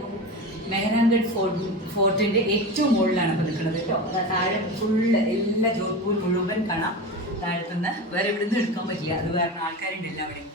മെഹ്റാൻഗഡ് ഫോർട്ട് ഫോർട്ടിന്റെ ഏറ്റവും മുകളിലാണ് ഇപ്പോൾ നിൽക്കുന്നത് കേട്ടോ. താഴെ ഫുള്ള് എല്ലാ ജോധ്പൂർ മുഴുവൻ കാണാം. താഴത്തുനിന്ന് വേറെ ഇവിടെ നിന്ന് എടുക്കാൻ പറ്റില്ല. അത് വേറെ ആൾക്കാരുണ്ട് എല്ലാവരും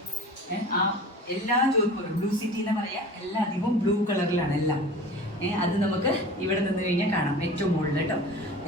ആ എല്ലാ ജോധ്പൂരും ബ്ലൂ സിറ്റി എന്ന് പറയാം എല്ലാ അധികവും ബ്ലൂ കളറിലാണ് എല്ലാം. അത് നമുക്ക് ഇവിടെ നിന്ന് കഴിഞ്ഞാൽ കാണാം ഏറ്റവും മുകളിൽ കേട്ടോ.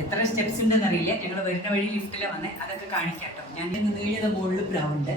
എത്ര സ്റ്റെപ്സ് ഉണ്ടെന്ന് അറിയില്ല. ഞങ്ങൾ വരുന്ന വഴി ലിഫ്റ്റിൽ വന്നേ അതൊക്കെ കാണിക്കാം കേട്ടോ. ഞാൻ നിന്ന് കഴിഞ്ഞത് മുകളിൽ പ്രാവുണ്ട്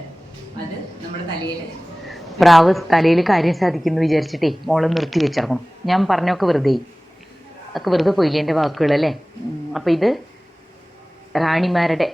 അത് നമ്മുടെ തലയിൽ പ്രാവ് തലയിൽ കാര്യം സാധിക്കുന്നു വിചാരിച്ചിട്ടേ മോളെ നിർത്തി വെച്ചിറങ്ങണം. ഞാൻ പറഞ്ഞൊക്കെ വെറുതെ. അതൊക്കെ വെറുതെ പോയില്ലേ എന്റെ വാക്കുകളല്ലേ അപ്പോൾ ഇത് റാണിമാരുടെ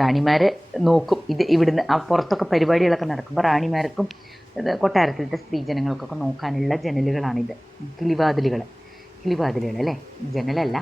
റാണിമാരെ നോക്കും. ഇത് ഇവിടുന്ന് ആ പുറത്തൊക്കെ പരിപാടികളൊക്കെ നടക്കുമ്പോൾ റാണിമാർക്കും കൊട്ടാരത്തിലത്തെ സ്ത്രീജനങ്ങൾക്കൊക്കെ നോക്കാനുള്ള ജനലുകളാണിത്. കിളിവാതിലുകൾ. കിളിവാതിലുകൾ അല്ലേ? ജനലല്ല.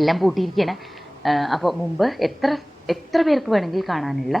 എല്ലാം പൂട്ടിയിരിക്കുകയാണ് അപ്പോൾ മുമ്പ് എത്ര എത്ര പേർക്ക് വേണമെങ്കിൽ കാണാനുള്ള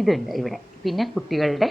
ഇതുണ്ട് ഇവിടെ. പിന്നെ കുട്ടികളുടെ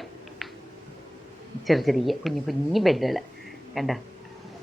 ചെറിയ ചെറിയ കുഞ്ഞു കുഞ്ഞു ബെഡുകൾ. കണ്ട?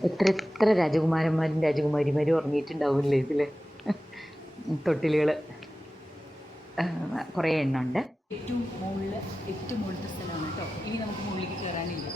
എത്ര എത്ര രാജകുമാരന്മാരും രാജകുമാരിമാരും ഉറങ്ങിയിട്ടുണ്ടാവില്ലേ ഇതിൽ തൊട്ടിലുകൾ. കുറേ എണ്ണമുണ്ട്. ഏറ്റവും മുകളിൽ ഏറ്റവും മുകളിലത്തെ സ്ഥലമാണ് കേട്ടോ ഇനി നമുക്ക് മുകളിലേക്ക് കയറാനില്ല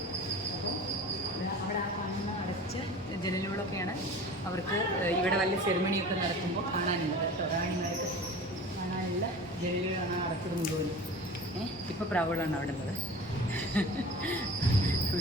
അപ്പോൾ അവിടെ ആ കാണുന്ന അടച്ച ജനലുകളൊക്കെയാണ് അവർക്ക് ഇവിടെ വലിയ സെറിമണിയൊക്കെ നടത്തുമ്പോൾ കാണാനുള്ളത് കേട്ടോ. റാണിമാർക്ക് കാണാനുള്ള ജനലുകളാണ് അടച്ചത് മുഴുവൻ ഏഹ് ഇപ്പോൾ പ്രാവുകളാണ് അവിടെ ഉള്ളത്.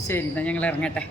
ശരി എന്നാൽ ഞങ്ങൾ ഇറങ്ങട്ടെ.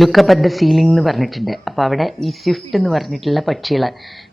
ലുക്കപ്പ് അറ്റ് ദ സീലിംഗ് എന്ന് പറഞ്ഞിട്ടുണ്ട്. അപ്പോൾ അവിടെ ഈ സ്വിഫ്റ്റ് എന്ന് പറഞ്ഞിട്ടുള്ള പക്ഷികൾ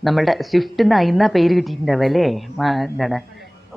നമ്മളുടെ സ്വിഫ്റ്റ് എന്ന് അയിന്ന പേര് കിട്ടിയിട്ടുണ്ടാവും അല്ലേ? എന്താണ്?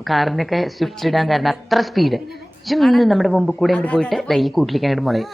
കാറിനൊക്കെ സ്വിഫ്റ്റ് ഇടാൻ കാരണം അത്ര സ്പീഡ് ചുമ്മാ നമ്മുടെ മുമ്പ് കൂടെ അങ്ങോട്ട് പോയിട്ട് ഈ കൂട്ടിലേക്ക് അങ്ങോട്ട് മുളയും.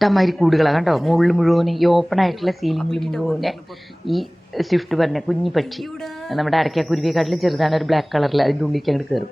ഇഷ്ടംമാതിരി കൂടുകളാണ് കണ്ടോ? മുകളിൽ മുഴുവൻ ഈ ഓപ്പൺ ആയിട്ടുള്ള സീലിംഗിൽ മുഴുവൻ ഈ സ്വിഫ്റ്റ് പറഞ്ഞ കുഞ്ഞി പക്ഷി നമ്മുടെ അടയ്ക്കാക്കുരുവിയെക്കാട്ടിലും ചെറുതാണ് ഒരു ബ്ലാക്ക് കളറിൽ അതിന്റെ ഉള്ളിലേക്ക് അങ്ങോട്ട് കയറും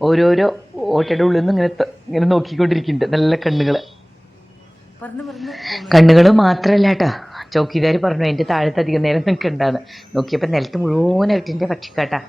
ഓരോരോ ഓട്ടയുടെ ഉള്ളിൽ നിന്ന് ഇങ്ങനെ ഇങ്ങനെ നോക്കിക്കൊണ്ടിരിക്കുന്നുണ്ട്. നല്ല കണ്ണുകൾ കണ്ണുകൾ മാത്രമല്ല കേട്ടോ ചൗക്കിദാർ പറഞ്ഞു അതിന്റെ താഴത്ത് അധികം നേരം നിൽക്കണ്ടാന്ന് നോക്കിയപ്പോൾ നിലത്ത് മുഴുവനായിട്ട് എന്റെ പക്ഷിക്കാട്ടാ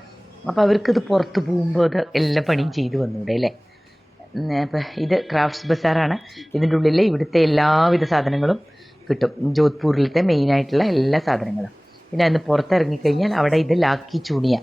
അപ്പോൾ അവർക്കിത് പുറത്ത് പോകുമ്പോൾ അത് എല്ലാ പണിയും ചെയ്തു വന്നൂടെ അല്ലേ? ഇത് ക്രാഫ്റ്റ്സ് ബസാറാണ് ഇതിന്റെ ഉള്ളിൽ ഇവിടുത്തെ എല്ലാവിധ സാധനങ്ങളും കിട്ടും. ജോധ്പൂരിലത്തെ മെയിനായിട്ടുള്ള എല്ലാ സാധനങ്ങളും. പിന്നെ അന്ന് പുറത്തിറങ്ങിക്കഴിഞ്ഞാൽ അവിടെ ഇത് ലാക്കി ചൂണിയ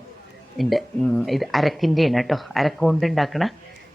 ഉണ്ട്. ഇത് അരക്കിന്റെയാണ് കേട്ടോ അരക്കൊണ്ട് ഉണ്ടാക്കണ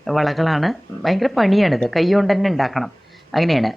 വളകളാണ്. ഭയങ്കര പണിയാണിത് കൈ കൊണ്ട് തന്നെ ഉണ്ടാക്കണം. അങ്ങനെയാണ്.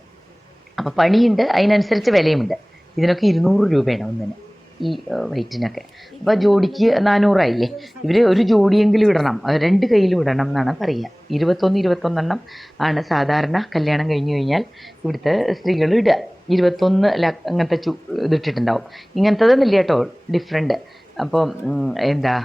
അപ്പോൾ പണിയുണ്ട്. അതിനനുസരിച്ച് വിലയുമുണ്ട്. ഇതിനൊക്കെ ഇരുന്നൂറ് രൂപയാണ് ഒന്നിന്. ഈ വെയ്റ്റിനൊക്കെ അപ്പോൾ ജോഡിക്ക് നാനൂറായില്ലേ? ഇവർ ഒരു ജോഡിയെങ്കിലും ഇടണം. രണ്ട് കയ്യിലും ഇടണം എന്നാണ് പറയുക. ഇരുപത്തൊന്ന് ഇരുപത്തൊന്നെണ്ണം ആണ് സാധാരണ കല്യാണം കഴിഞ്ഞു കഴിഞ്ഞാൽ ഇവിടുത്തെ സ്ത്രീകൾ ഇടുക. ഇരുപത്തൊന്ന് അങ്ങനത്തെ ചു ഇതിട്ടിട്ടുണ്ടാവും. ഇങ്ങനത്തതെന്നില്ല കേട്ടോ. ഡിഫറെന്റ് അപ്പം എന്താ?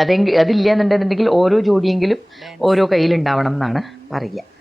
അതെങ്കിൽ അതില്ല എന്നുണ്ടെന്നുണ്ടെങ്കിൽ ഓരോ ജോഡിയെങ്കിലും ഓരോ കയ്യിലുണ്ടാവണം എന്നാണ് പറയുക.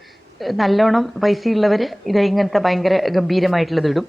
നല്ലോണം പൈസയുള്ളവർ ഇത് ഇങ്ങനത്തെ ഭയങ്കര ഗംഭീരമായിട്ടുള്ളത് ഇടും.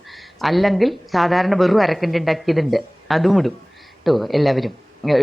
അല്ലെങ്കിൽ സാധാരണ വെറും അരക്കന്റെ ഉണ്ടാക്കിയതുണ്ട് അതും ഇടും. കേട്ടോ എല്ലാവരും.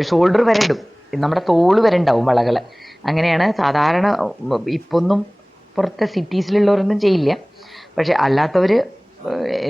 ഷോൾഡർ വരെ ഇടും. നമ്മുടെ തോൾ വരെ ഉണ്ടാവും വളകൾ അങ്ങനെയാണ് സാധാരണ ഇപ്പൊന്നും പുറത്തെ സിറ്റീസിലുള്ളവരൊന്നും ചെയ്യില്ല. പക്ഷേ അല്ലാത്തവർ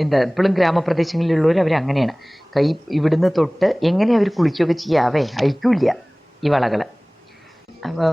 എന്താ ഇപ്പോഴും ഗ്രാമപ്രദേശങ്ങളിലുള്ളവർ അവർ അങ്ങനെയാണ്. കൈ ഇവിടുന്ന് തൊട്ട് എങ്ങനെ അവർ കുളിക്കുകയൊക്കെ ചെയ്യാവേ അഴിക്കൂല ഈ വളകൾ അപ്പോൾ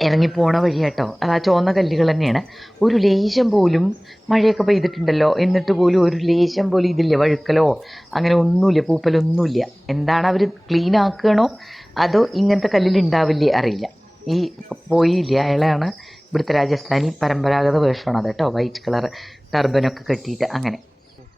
ഇറങ്ങിപ്പോണ വഴി കേട്ടോ അത് ആ ചുവന്ന കല്ലുകൾ തന്നെയാണ്. ഒരു ലേശം പോലും മഴയൊക്കെ പെയ്തിട്ടുണ്ടല്ലോ. എന്നിട്ട് പോലും ഒരു ലേശം പോലും ഇതില്ല. വഴുക്കലോ അങ്ങനെ ഒന്നുമില്ല. പൂപ്പലൊന്നുമില്ല. എന്താണ് അവർ ക്ലീൻ ആക്കുകയാണോ? അതോ ഇങ്ങനത്തെ കല്ലിൽ ഉണ്ടാവില്ലേ? അറിയില്ല. ഈ പോയില്ല? അയാളാണ് ഇവിടുത്തെ രാജസ്ഥാനി പരമ്പരാഗത വേഷമാണ് അത് കേട്ടോ വൈറ്റ് കളർ ടർബനൊക്കെ കെട്ടിയിട്ട് അങ്ങനെ.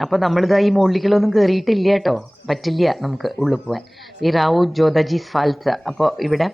അപ്പോൾ നമ്മളിതാ ഈ മുകളിലേക്കുള്ളൊന്നും കയറിയിട്ടില്ല കേട്ടോ. പറ്റില്ല നമുക്ക് ഉള്ളിൽ പോകാൻ ഈ റാവു ജോദാജീസ് ഫാൽസ. അപ്പോൾ ഇവിടെ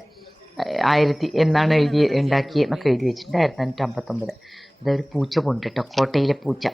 ആയിരത്തി എന്നാണ് എഴുതി ഉണ്ടാക്കിയെന്നൊക്കെ എഴുതി വെച്ചിട്ടുണ്ട് ആയിരത്തി അഞ്ഞൂറ്റി അമ്പത്തൊമ്പത് അതൊരു പൂച്ച പോണ്ട് കേട്ടോ കോട്ടയിലെ പൂച്ച.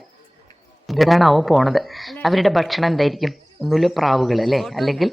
ഇവിടാണാവോ പോണത്. അവരുടെ ഭക്ഷണം എന്തായിരിക്കും? ഒന്നുമില്ല പ്രാവുകൾ അല്ലേ? അല്ലെങ്കിൽ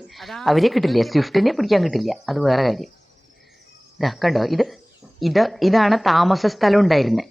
അവരെ കിട്ടില്ല സ്വിഫ്റ്റിനെ പിടിക്കാൻ കിട്ടില്ല. അത് വേറെ കാര്യം. ഇതാ കണ്ടോ? ഇത് ഇത് ഇതാണ് താമസ സ്ഥലം ഉണ്ടായിരുന്നത്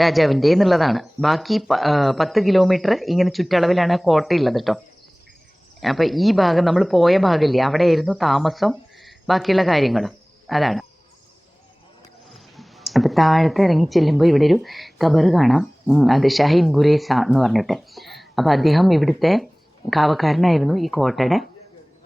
രാജാവിന്റെ എന്നുള്ളതാണ്. ബാക്കി പത്ത് കിലോമീറ്റർ ഇങ്ങനെ ചുറ്റളവിലാണ് കോട്ടയുള്ളത് കേട്ടോ അപ്പോൾ ഈ ഭാഗം നമ്മൾ പോയ ഭാഗമില്ലേ അവിടെയായിരുന്നു താമസം ബാക്കിയുള്ള കാര്യങ്ങളും. അതാണ്. അപ്പോൾ താഴത്തെ ഇറങ്ങി ചെല്ലുമ്പോൾ ഇവിടെ ഒരു കബർ കാണാം അത് ഷഹീദ് ഗുരേസ എന്ന് പറഞ്ഞിട്ട്. അപ്പോൾ അദ്ദേഹം ഇവിടുത്തെ കാവക്കാരനായിരുന്നു ഈ കോട്ടയുടെ.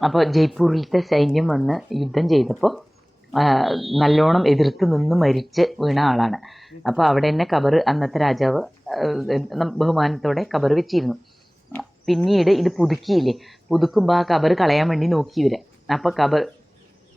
അപ്പോൾ ജയ്പൂരിലത്തെ സൈന്യം വന്ന് യുദ്ധം ചെയ്തപ്പോൾ നല്ലോണം എതിർത്ത് നിന്ന് മരിച്ച് വീണ ആളാണ്. അപ്പോൾ അവിടെ തന്നെ കബർ അന്നത്തെ രാജാവ് ബഹുമാനത്തോടെ കബർ വെച്ചിരുന്നു. പിന്നീട് ഇത് പുതുക്കിയില്ലേ? പുതുക്കുമ്പോൾ ആ കബർ കളയാൻ വേണ്ടി നോക്കി ഇവരെ. അപ്പോൾ കബർ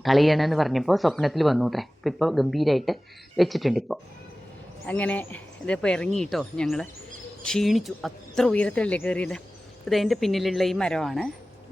കളയണമെന്ന് പറഞ്ഞപ്പോൾ സ്വപ്നത്തിൽ വന്നു അത്രേ അപ്പോൾ ഇപ്പോൾ ഗംഭീരമായിട്ട് വെച്ചിട്ടുണ്ട് ഇപ്പോൾ അങ്ങനെ ഇതിപ്പോൾ ഇറങ്ങിയിട്ടോ ഞങ്ങൾ ക്ഷീണിച്ചു. അത്ര ഉയരത്തിലല്ലേ കയറിയത് ഇത് അതിന്റെ പിന്നിലുള്ള ഈ മരമാണ്.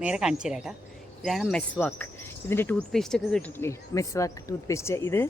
നേരെ കാണിച്ചു തരാട്ടാ. കേട്ടോ ഇതാണ് മെസ്വാക്ക് ഇതിന്റെ ടൂത്ത് പേസ്റ്റ് ഒക്കെ കേട്ടിട്ടില്ലേ? മെസ്വാക്ക് ടൂത്ത് പേസ്റ്റ് ഇത്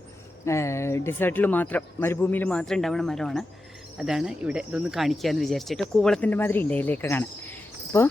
ഡെസേർട്ടിൽ മാത്രം മരുഭൂമിയിൽ മാത്രം ഉണ്ടാവുന്ന മരമാണ്. അതാണ് ഇവിടെ ഇതൊന്ന് കാണിക്കുക എന്ന് വിചാരിച്ചിട്ട് കൂവളത്തിന്റെ മാതിരി ഉണ്ട് ഇതിലേക്ക് കാണാൻ. അപ്പോൾ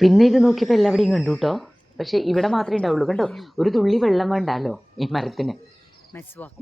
പിന്നെ ഇത് നോക്കിയപ്പോൾ എല്ലാവിടെയും കണ്ടു കേട്ടോ പക്ഷേ ഇവിടെ മാത്രമേ ഉണ്ടാവുള്ളൂ. കണ്ടോ? ഒരു തുള്ളി വെള്ളം വേണ്ടല്ലോ ഈ മരത്തിന്?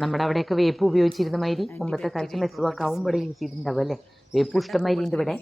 നമ്മുടെ അവിടെയൊക്കെ വേപ്പ് ഉപയോഗിച്ചിരുന്ന മാതിരി മുമ്പത്തെ കാലത്ത് മെസ്സുവാക്കാവും ഇവിടെ യൂസ് ചെയ്തിട്ടുണ്ടാവും അല്ലേ? വേപ്പ് ഇഷ്ടമായി ഉണ്ട് ഇവിടെ.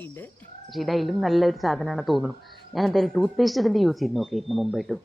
പക്ഷെ ഇതായാലും നല്ലൊരു സാധനമാണ് തോന്നുന്നു. ഞാൻ എന്തായാലും ടൂത്ത് പേസ്റ്റ് ഇതിന്റെ യൂസ് ചെയ്ത് നോക്കിയിരുന്നു മുമ്പായിട്ടും.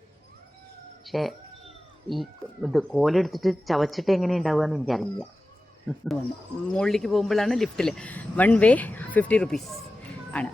പക്ഷേ ഈ ഇത് കോലെടുത്തിട്ട് ചവച്ചിട്ട് എങ്ങനെ ഉണ്ടാവുക എന്ന് എനിക്കറിയില്ല. മുകളിലേക്ക് പോകുമ്പോഴാണ് ലിഫ്റ്റിൽ വൺ വേ ഫിഫ്റ്റി റുപ്പീസ് ആണ്.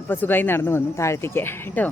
അപ്പോൾ സുഖമായി നടന്നു വന്നു താഴത്തേക്ക്. കേട്ടോ?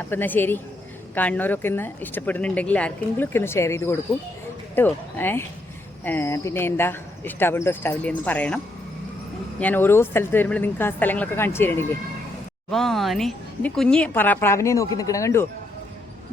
അപ്പം എന്നാൽ ശരി. കാണുന്നവരൊക്കെ ഒന്ന് ഇഷ്ടപ്പെടുന്നുണ്ടെങ്കിൽ ആർക്കെങ്കിലും ഒക്കെ ഒന്ന് ഷെയർ ചെയ്ത് കൊടുക്കും. കേട്ടോ. പിന്നെ എന്താ? ഇഷ്ടാവുണ്ടോ? ഇഷ്ടാവില്ലേ എന്ന് പറയണം. ഞാൻ ഓരോ സ്ഥലത്ത് വരുമ്പോൾ നിങ്ങൾക്ക് ആ സ്ഥലങ്ങളൊക്കെ കാണിച്ചു തരണില്ലേ? വാനി എന്റെ കുഞ്ഞ് പ്രാവിനെ നോക്കി നിൽക്കണം കണ്ടോ?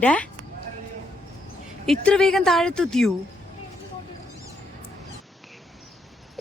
ഡാ ഇത്ര വേഗം താഴത്തെത്തിയോ?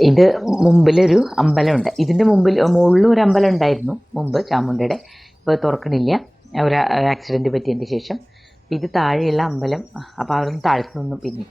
ഇത് മുമ്പിലൊരു അമ്പലമുണ്ട്. ഇതിന്റെ മുമ്പിൽ മുകളിലും ഒരു അമ്പലം ഉണ്ടായിരുന്നു മുമ്പ് ചാമുണ്ടയുടെ ഇപ്പോൾ തുറക്കണില്ല. ഒരു ആക്സിഡന്റ് പറ്റിയതിന്റെ ശേഷം ഇത് താഴെയുള്ള അമ്പലം അപ്പോൾ അവിടുന്ന് താഴത്തു നിന്നും പിന്നെ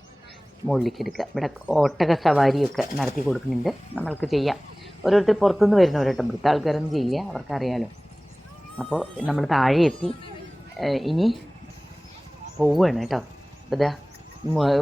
മുകളിലേക്ക് എടുക്കുക. ഇവിടെ ഒട്ടക സവാരിയൊക്കെ നടത്തി കൊടുക്കുന്നുണ്ട്. നമ്മൾക്ക് ചെയ്യാം. ഓരോരുത്തർ പുറത്തുനിന്ന് വരുന്നവരോട്ടോ ഇവിടുത്തെ ആൾക്കാരൊന്നും ചെയ്യില്ല. അവർക്കറിയാലോ. അപ്പോൾ നമ്മൾ താഴെ എത്തി. ഇനി പോവുകയാണ് കേട്ടോ. അപ്പോൾ ഇതാ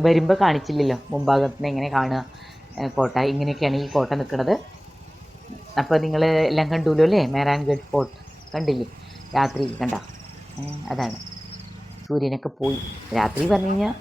വരുമ്പോൾ കാണിച്ചില്ലല്ലോ. മുമ്പാകത്തിന് എങ്ങനെ കാണുക കോട്ട. ഇങ്ങനെയൊക്കെയാണ് ഈ കോട്ട നിൽക്കുന്നത്. അപ്പോൾ നിങ്ങൾ എല്ലാം കണ്ടുല്ലോ അല്ലേ? മേരാൻഗഡ് ഫോർട്ട്. കണ്ടില്ലേ? രാത്രി കണ്ട? അതാണ്. സൂര്യനൊക്കെ പോയി. രാത്രി പറഞ്ഞു കഴിഞ്ഞാൽ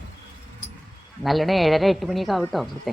നല്ലോണം ഏഴര എട്ട് മണിയൊക്കെ ആവട്ടോ ഇവിടുത്തെ.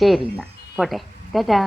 ശരി എന്നാൽ പോട്ടെ. ടാറ്റാ